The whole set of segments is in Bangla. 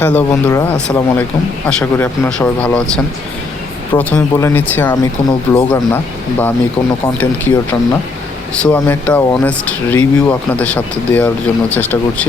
হ্যালো বন্ধুরা, আসসালামু আলাইকুম। আশা করি আপনারা সবাই ভালো আছেন। প্রথমে বলে নিচ্ছি, আমি কোনো ব্লগার না বা আমি কোনো কন্টেন্ট ক্রিয়েটর না। সো আমি একটা অনেস্ট রিভিউ আপনাদের সাথে দেওয়ার জন্য চেষ্টা করছি।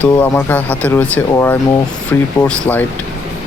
তো, আমার হাতে রয়েছে ওরাইমো ফ্রি পোর্স লাইট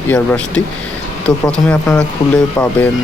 ইয়ারবাসটি তো, প্রথমে আপনারা খুলে পাবেন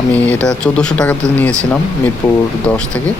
আমি এটা চোদ্দোশো টাকাতে নিয়েছিলাম মিরপুর দশ থেকে।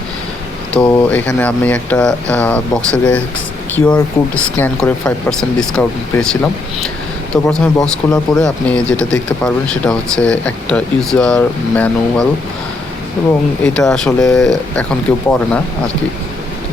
তো এখানে আমি একটা বক্সের গায়ে কিউআর কোড স্ক্যান করে ফাইভ পার্সেন্ট ডিসকাউন্ট পেয়েছিলাম। তো প্রথমে বক্স খোলার পরে আপনি যেটা দেখতে পারবেন সেটা হচ্ছে একটা ইউজার ম্যানুয়াল এবং এটা আসলে এখন কেউ পড়ে না আর কি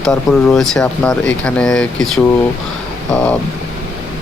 তারপরে রয়েছে আপনার এখানে কিছু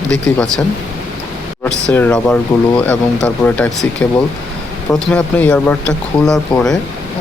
দেখতেই পাচ্ছেন রাবারগুলো এবং তারপরে টাইপ সি কেবল প্রথমে আপনি ইয়ারবাডটা খোলার পরে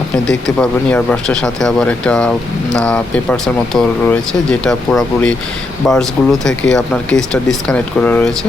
আপনি দেখতে পারবেন ইয়ারবাডসটার সাথে আবার একটা পেপারসের মতো রয়েছে, যেটা পুরোপুরি বার্সগুলো থেকে আপনার কেসটা ডিসকানেক্ট করা রয়েছে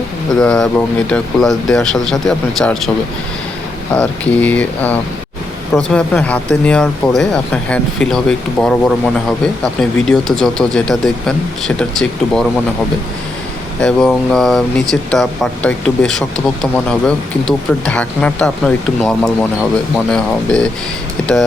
এবং এটা খোলা দেওয়ার সাথে সাথে আপনার চার্জ হবে। আর কি প্রথমে আপনার হাতে নেওয়ার পরে আপনার হ্যান্ড ফিল হবে, একটু বড় বড় মনে হবে। আপনি ভিডিওতে যত যেটা দেখবেন, সেটার চেয়ে একটু বড় মনে হবে। এবং নিচেরটা পাটটা একটু বেশ শক্তপোক্ত মনে হবে, কিন্তু উপরের ঢাকনাটা আপনার একটু নর্মাল মনে হবে মনে হবে। এটা,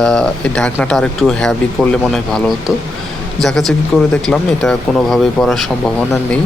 এই ঢাকনাটা আর একটু হ্যাভি করলে মনে হয় ভালো হতো। জাকাচাকি করে দেখলাম, এটা কোনোভাবেই পড়ার সম্ভাবনা নেই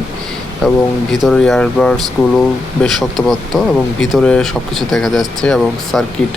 এবং ভিতরের ইয়ারবাডসগুলো বেশ শক্তপোক্ত এবং ভিতরে সব কিছু দেখা যাচ্ছে এবং সার্কিট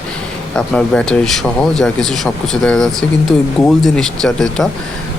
আপনার ব্যাটারি সহ যা কিছু সব কিছু দেখা যাচ্ছে। কিন্তু ওই গোল জিনিসটা যেটা,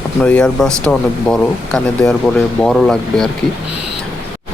আপনার ইয়ারবাডসটা অনেক বড়, কানে দেওয়ার পরে বড় লাগবে আর কি।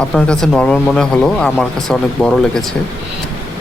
আপনার কাছে নর্মাল মনে হলো, আমার কাছে অনেক বড় লেগেছে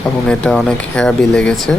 এবং এটা অনেক হ্যাভি লেগেছে।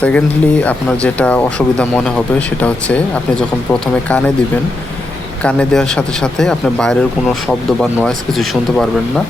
সেকেন্ডলি আপনার যেটা অসুবিধা মনে হবে সেটা হচ্ছে আপনি যখন প্রথমে কানে দিবেন, কানে দেওয়ার সাথে সাথে আপনি বাইরের কোনো শব্দ বা নয়েজ কিছু শুনতে পারবেন না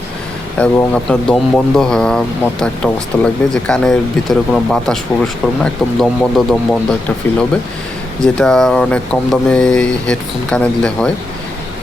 এবং আপনার দম বন্ধ হওয়ার মতো একটা অবস্থা লাগবে যে কানের ভিতরে কোনো বাতাস প্রবেশ করবে না, একদম দম বন্ধ দম বন্ধ একটা ফিল হবে। যেটা অনেক কম দামে হেডফোন কানে দিলে হয়।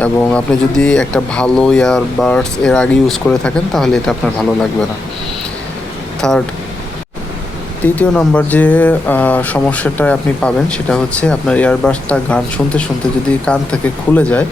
এবং আপনি যদি একটা ভালো ইয়ারবাডস এর আগে ইউজ করে থাকেন, তাহলে এটা আপনার ভালো লাগবে না। থার্ড তৃতীয় নম্বর যে সমস্যাটা আপনি পাবেন, সেটা হচ্ছে আপনার ইয়ারবাডসটা গান শুনতে শুনতে যদি কান থেকে খুলে যায়,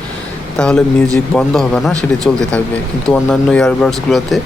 তাহলে মিউজিক বন্ধ হবে না, সেটি চলতে থাকবে। কিন্তু অন্যান্য ইয়ারবাডসগুলোতে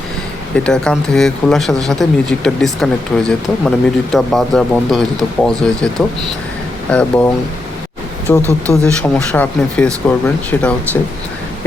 এটা কান থেকে খোলার সাথে সাথে মিউজিকটা ডিসকানেক্ট হয়ে যেত মানে মিউজিকটা বাজা বন্ধ হয়ে যেত পজ হয়ে যেত। এবং চতুর্থ যে সমস্যা আপনি ফেস করবেন সেটা হচ্ছে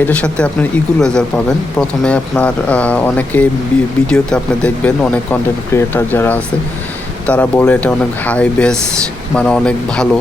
এটার সাথে আপনি ইকুলাইজার পাবেন। প্রথমে আপনার অনেকে ভিডিওতে আপনি দেখবেন অনেক কন্টেন্ট ক্রিয়েটার যারা আছে, তারা বলে এটা অনেক হাই বেস মানে অনেক ভালো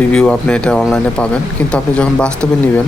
রিভিউ আপনি এটা অনলাইনে পাবেন। কিন্তু আপনি যখন বাস্তবে নেবেন,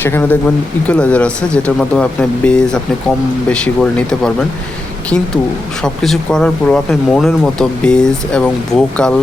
সেখানে দেখবেন ইকুয়ালাইজার আছে, যেটার মাধ্যমে আপনি বেস আপনি কম বেশি করে নিতে পারবেন। কিন্তু সব কিছু করার পরও আপনি মনের মতো বেজ এবং ভোকাল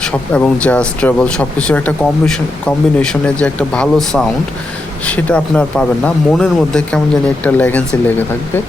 সব এবং জাজ ট্রাবল সব কিছুর একটা কম্বিনেশন কম্বিনেশনে যে একটা ভালো সাউন্ড সেটা আপনার পাবেন না। মনের মধ্যে কেমন জানি একটা লেগেন্সি লেগে থাকবে।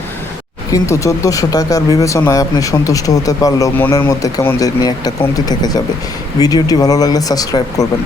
কিন্তু চোদ্দোশো টাকার বিবেচনায় আপনি সন্তুষ্ট হতে পারলেও মনের মধ্যে কেমন জানি একটা কমতি থেকে যাবে। ভিডিওটি ভালো লাগলে সাবস্ক্রাইব করবেন।